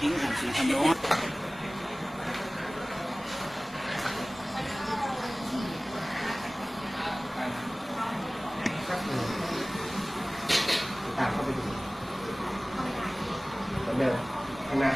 tiếng thành sự thăm đó ตามเข้าไปดูเหมือนเดิมข้างหน้า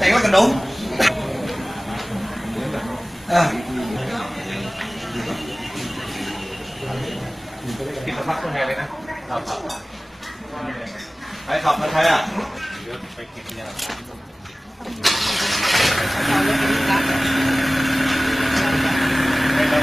Chạy quá cần đúng à. mắt con này nè Thấy không? Thấy à?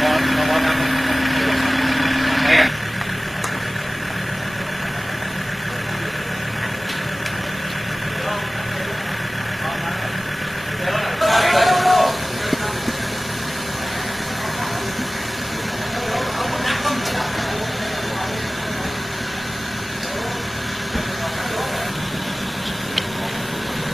não, não, não,